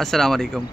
अस्सलाम वालेकुम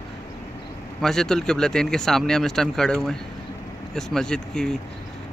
मस्जिदुल किबलतैन के सामने हम इस टाइम खड़े हुए हैं। इस मस्जिद की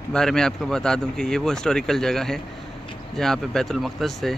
बारे में आपको बता दूँ कि ये वो हिस्टोरिकल जगह है, जहाँ पे बैतुलमक़दस से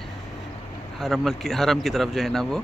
हरम की हरम की तरफ़ जो है ना वो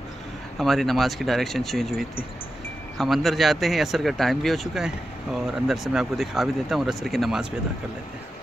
हमारी नमाज़ की डायरेक्शन चेंज हुई थी। हम अंदर जाते हैं, असर का टाइम भी हो चुका है और अंदर से मैं आपको दिखा भी देता हूँ और असर की नमाज़ भी अदा कर लेते हैं।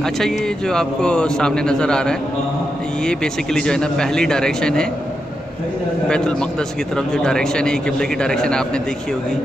अच्छा ये जो आपको सामने नज़र आ रहा है, ये बेसिकली जो है ना, पहली डायरेक्शन है। बैतुलमक़दस की तरफ़ जो डायरेक्शन है किबले की डायरेक्शन आपने देखी होगी।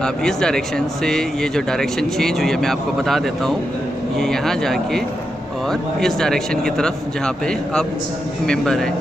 अब इस डायरेक्शन से ये जो डायरेक्शन चेंज हुई है, मैं आपको बता देता हूँ। ये यहाँ जाके और इस डायरेक्शन की तरफ़ जहाँ पे अब मेंबर है।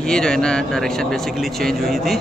ये जो है ना डायरेक्शन बेसिकली चेंज हुई थी।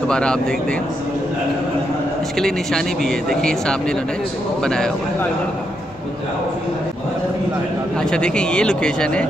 दोबारा आप देख दें इसके लिए निशानी भी है। देखिए सामने इन्होंने बनाया हुआ है। अच्छा देखिए, ये लोकेशन है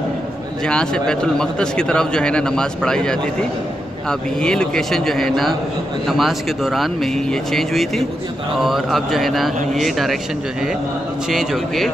जहाँ से बैतुलमक़दस की तरफ़ जो है ना, नमाज़ पढ़ाई जाती थी। अब ये लोकेशन जो है ना, नमाज़ के दौरान में ही ये चेंज हुई थी और अब जो है ना, ये डायरेक्शन जो है चेंज हो होके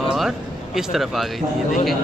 और इस तरफ़ आ गई थी। ये देखें।